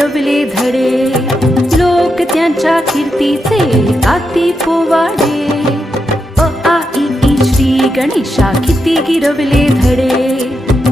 किती धडे. लोक त्यांच्या कीर्तीचे आती पोवाडे. अ आ ई श्री गणेशा किती गिरवले धडे.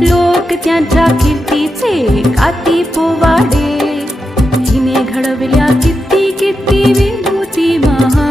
लोक त्यांच्या कीर्तीचे गाती पोवाडे. हिने घडविल्या किती किती विभूती महा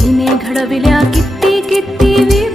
हिने घडविल्या किती किती विभूती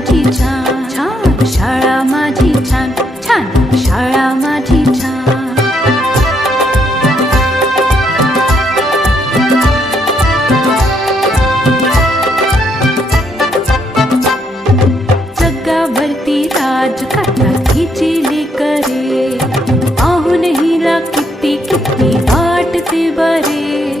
वाटते बरे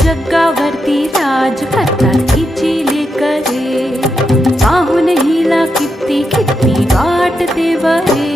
जगावरती राज करतात हिची लेकरे. पाहून हिला किती किती वाटते बरे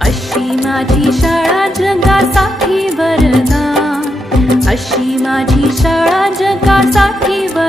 अशी माझी शाळा जगासाठी वरदान अशी माझी शाळा जगासाठी वरदान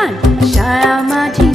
স্থান সারা মাঝি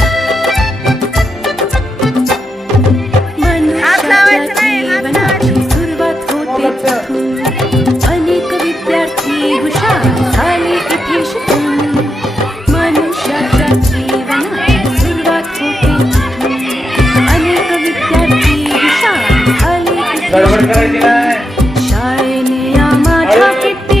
शायने आमा ठाके ती